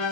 No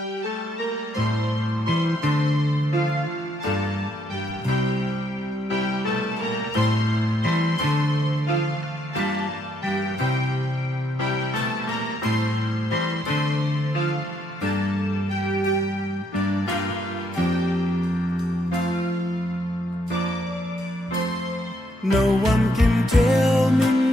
one can tell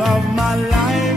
all of my life.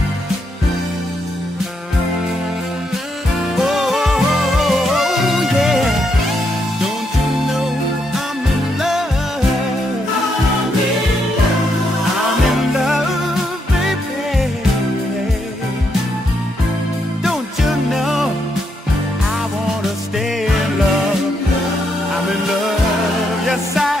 love. Yes, I.